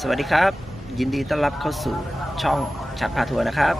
สวัสดีครับ ยินดีต้อนรับเข้าสู่ช่องชัดพาทัวร์นะครับ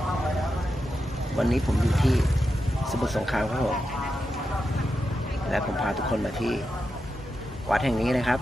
วันนี้ผมอยู่ที่สมุทรสงครามครับผมและผมพาทุกคนมาที่วัดแห่งนี้นะครับ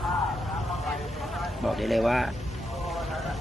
บอกได้เลยว่า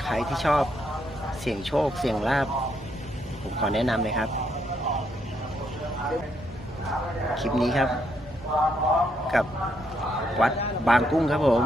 ใครที่ชอบเสี่ยงโชคเสี่ยงลาบ ผมขอแนะนำเลยครับ คลิปนี้ครับ กับวัดบางกุ้งครับผม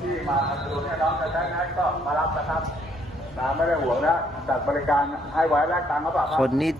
ที่มาดูให้น้องจะใช้นั้นก็มารับนะครับ นะไม่ได้ห่วงนะจัดบริการให้ไว้แลกตังค์เขาเปล่าครับคนนี้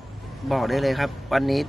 บอกได้เลยครับ วันนี้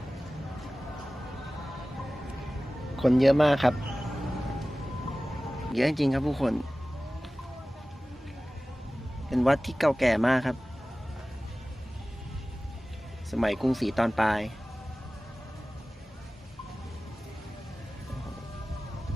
คนเยอะมากครับ เยอะจริงครับผู้คน เป็นวัดที่เก่าแก่มากครับ สมัยกรุงศรีตอนปลาย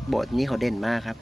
โบสถ์นี้เขาเด่นมากครับ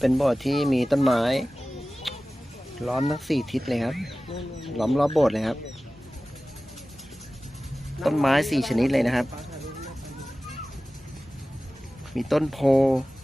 เป็นโบสถ์ที่มีต้นไม้ ล้อมทั้งสี่ทิศเลยครับ ล้อมรอบโบสถ์เลยครับ ต้นไม้สี่ชนิดเลยนะครับ มีต้นโพ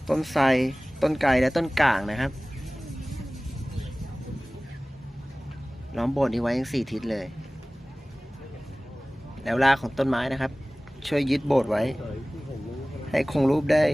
ต้นไทร ต้นไกรและต้นก่างนะครับ ล้อมโบสถ์นี้ไว้ทั้งสี่ทิศเลย แล้วรากของต้นไม้นะครับ ช่วยยึดโบสถ์ไว้ ให้คงรูปได้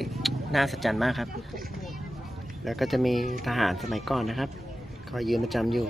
น่าสัจจันมากครับ แล้วก็จะมีทหารสมัยก่อนนะครับคอยยืนประจำอยู่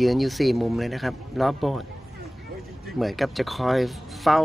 ยืนอยู่สี่มุมเลยนะครับ รอบโบสถ์เหมือนกับจะคอยเฝ้า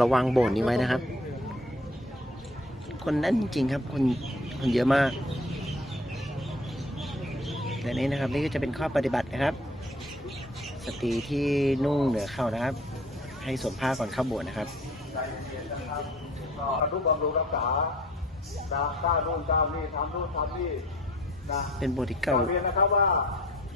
ระวังโบสถ์นี้ไว้นะครับ คนนั้นจริงครับ คนคนเยอะมากและนี้นะครับ นี่ก็จะเป็นข้อปฏิบัตินะครับ สตรีที่นุ่งเหนือเข่านะครับ ให้สวมผ้าก่อนเข้าโบสถ์นะครับก็ทุกบำรุงรักษา นะกล้านู่นกล้านี่ทำนู่นทำนี่นะเป็นโบสถ์ที่เก่าเรียนนะครับว่า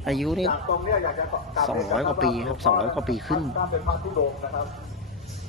อายุนี่จากตรงเนี้ยอยากจะกลับสองร้อยกว่าปีครับสองร้อยกว่าปีขึ้นถ้าเป็นพระทุดงค์นะครับ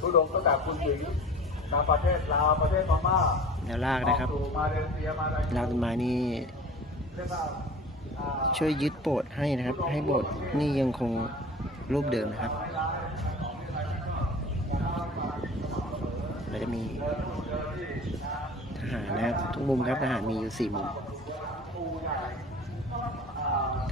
ทุดงค์ตั้งแต่คุณหญิงนะประเทศลาวประเทศพม่าแล้วรากนะครับออกสู่มาเลเซียมาอะไรรากต้นไม้นี่เรียกว่าอ่าช่วยยึดโบสถ์ให้นะครับ ให้โบสถ์นี่ยังคงรูปเดิมนะครับเราจะมีท หารนะครับ ทุกมุมครับทหารมีอยู่สี่มุม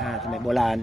อ่าสมัยโบราณ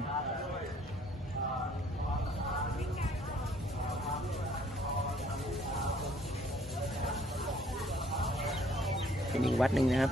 เป็นอีกวัดหนึ่งนะครับ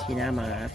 ที่น่ามาครับ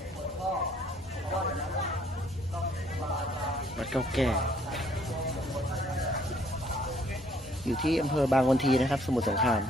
วัดเก่าแก่ อยู่ที่อำเภอบางวันทีนะครับ สมุทรสงคราม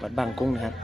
วัดบางกุ้งนะครับ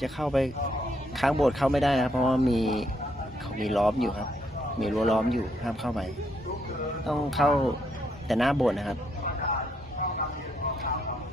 จะเข้าไปค้างโบสถ์เข้าไม่ได้นะครับ เพราะว่ามีเขามีล้อมอยู่ครับ มีรั้วล้อมอยู่ห้ามเข้าไป ต้องเข้าแต่หน้าโบสถ์นะครับ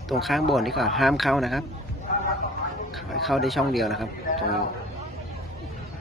ตรงข้างโบสถ์นี่ก็ห้ามเข้านะครับขเข้าได้ช่องเดียวนะครับ ตรง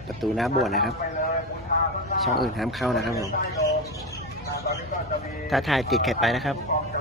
ประตูหน้าโบสถ์นะครับ ช่องอื่นห้ามเข้านะครับผมถ้าถ่ายติดใครไปนะครับ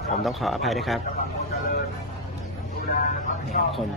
ผมต้องขออภัยด้วยครับนี่ครับคน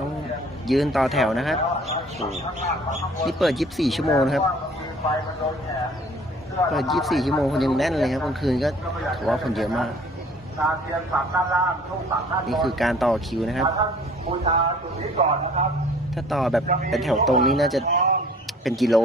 ต้องยืนต่อแถวนะครับ นี่เปิด 24 ชั่วโมงนะครับ เปิด 24 ชั่วโมงคนยังแน่นเลยครับกลางคืนก็ถือว่าคนเยอะมาก นี่คือการต่อคิวนะครับ ถ้าต่อแบบเป็นแถวตรงนี้น่าจะเป็นกิโล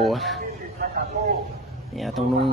เนี่ยต้องนุ่ง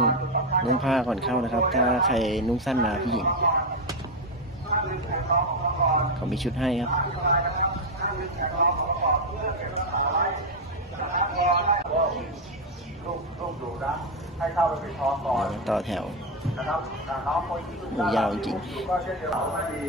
นุ่งผ้าก่อนเข้านะครับ ถ้าใครนุ่งสั้นมาผู้หญิง เขามีชุดให้ครับ ลูกลูกอยู่นะให้เข้าไปปิดทองก่อนเดี๋ยวต่อแถวนะครันยาวจริงนี่กนี่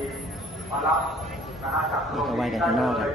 าไหว้กันข้างนอกครับ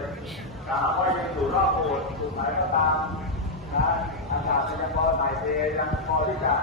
นะว่ายังอยู่รอบปูดไหนก็ตามอากาศยังพอถ่ายเทยังพอที่จะ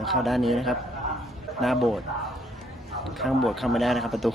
ต้องเข้าด้านนี้นะครับ หน้าโบสถ์ข้างโบสถ์เข้าไม่ได้นะครับ ประตู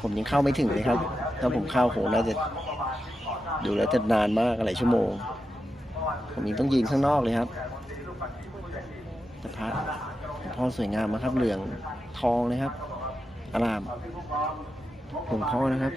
ผมยังเข้าไม่ถึงเลยครับ ถ้าผมเข้าโหน่าจะดูแล้วจะนานมากหลายชั่วโมง ผมยังต้องยืนข้างนอกเลยครับแต่พระหลวงพ่อสวยงามมากครับเหลืองทองเลยครับ อารามหลวงพ่อนะครับ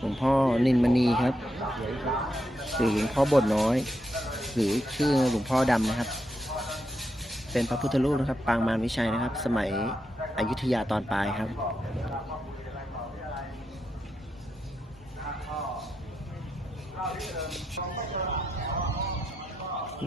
หลวงพ่อนินมณีครับหรือหลวงพ่อบทน้อย หรือชื่อหลวงพ่อดำนะครับ เป็นพระพุทธรูปนะครับ ปางมารวิชัยนะครับ สมัยอยุธยาตอนปลายครับ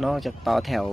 นอกจากต่อแถว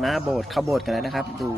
หน้าโบสถ์เข้าโบสถ์กันแล้วนะครับ ดู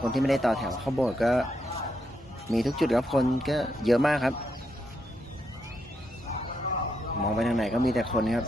คนที่ไม่ได้ต่อแถวเข้าโบสถ์ก็มีทุกจุดครับคนก็เยอะมากครับ มองไปทางไหนก็มีแต่คนครับ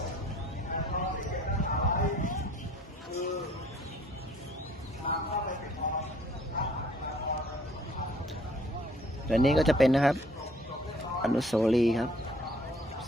และนี่ก็จะเป็นนะครับ อนุสาวรีย์ครับ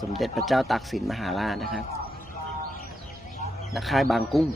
สมเด็จพระเจ้าตากสินมหาราชนะครับนักค่ายบางกุ้ง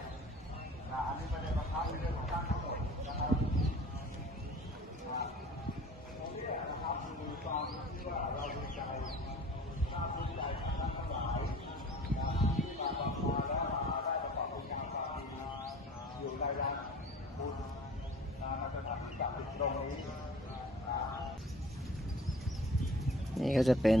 ก็จะเป็น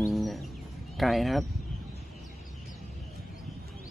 ไก่นะครับ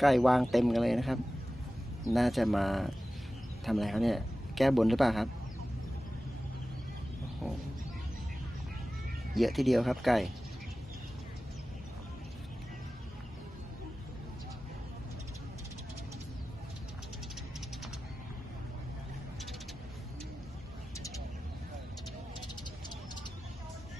ไก่วางเต็มกันเลยนะครับ น่าจะมาทำอะไรเขาเนี่ย แก้บนหรือเปล่าครับโอ้โหเยอะทีเดียวครับไก่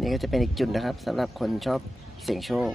นี่ก็จะเป็นอีกจุดนะครับสำหรับคนชอบเสี่ยงโชค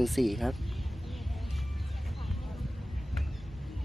ฤาษีครับ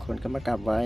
คนก็มากราบไหว้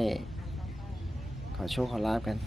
ขอโชคขอลาบกัน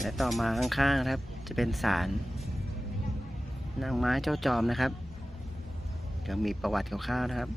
และต่อมาข้างๆครับ จะเป็นศาลนางไม้เจ้าจอมนะครับ ก็มีประวัติคร่าวๆนะครับ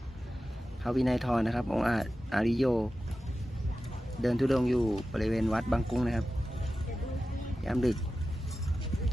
พระวินัยทรนะครับ องค์อาจอาริโย เดินทุดงอยู่บริเวณวัดบางกุ้งนะครับยามดึก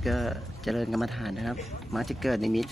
ก็เจริญกรรมฐานนะครับ มาจะเกิดในมิต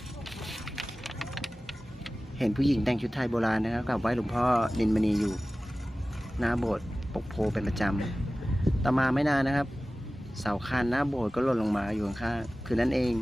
เห็นผู้หญิงแต่งชุดไทยโบราณนะครับกับไหว้หลวงพ่อนินมณีอยู่ หน้าโบสถ์ปกโพเป็นประจำต่อมาไม่นานนะครับ เสาคานหน้าโบสถ์ก็หล่นลงมาอยู่ข้างคือนั่นเอง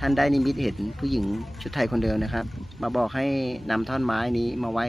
ท่านได้นิมิตเห็นผู้หญิงชุดไทยคนเดิมนะครับ มาบอกให้นำท่อนไม้นี้มาไว้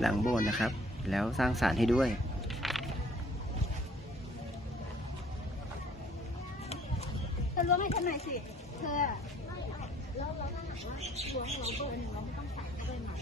หลังโบสถ์นะครับ แล้วสร้างศาลให้ด้วย ล้วงให้ฉันหน่อยสิ เธอแล้วแล้วหวงเราเบอร์หนึ่งเราไม่ต้องใส่เข้าไปใหม่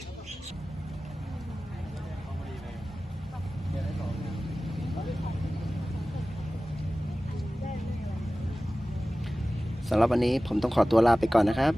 สำหรับวันนี้ผมต้องขอตัวลาไปก่อนนะครับ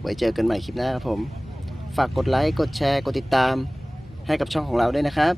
ไว้เจอกันใหม่คลิปหน้าครับผม ฝากกดไลค์ กดแชร์ กดติดตาม ให้กับช่องของเราด้วยนะครับ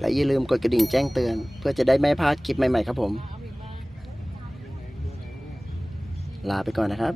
และอย่าลืมกดกระดิ่งแจ้งเตือน เพื่อจะได้ไม่พลาดคลิปใหม่ๆครับผม ลาไปก่อนนะครับ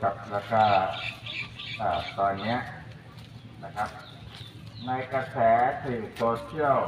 ครับแล้วก็อ่าตอนนี้นะครับ ในกระแสสื่อโซเชียล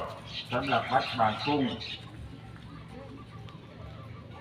สำหรับวัดบางกุ้ง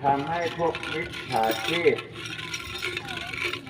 ทำให้พวกมิจฉาชีพ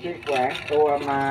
ที่แฝงตัวมา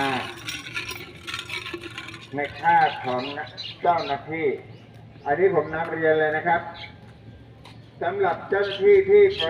ในค่าของเจ้าหน้าที่ อันนี้ผมนำเรียนเลยนะครับสำหรับเจ้าหน้าที่ที่ป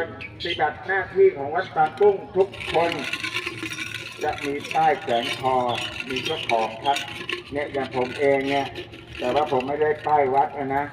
ฏิบัติหน้าที่ของวัดบางกุ้งทุกคน จะมีป้ายแขวนคอมีเจ้าของครับเนี่ยอย่างผมเองเนี่ยแต่ว่าผมไม่ได้ป้ายวัดนะนะ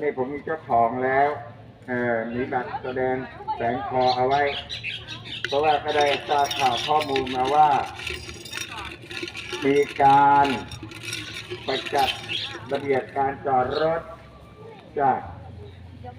นี่ผมมีเจ้าของแล้วเออมีบัตรแสดงแขวนคอเอาไว้ เพราะว่าก็ได้ทราบข่าวข้อมูลมาว่า มีการไปจัด ระเบียบการจอดรถจ้ะ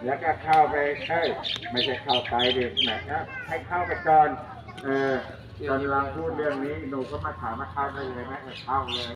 แล้วก็เข้าไปใช่ไม่ใช่เข้าไปดินะครับให้เข้าไปก่อนเออตอนเราพูดเรื่องนี้หนูก็มาถามมาเข้าได้เลยไหมเข้าเลย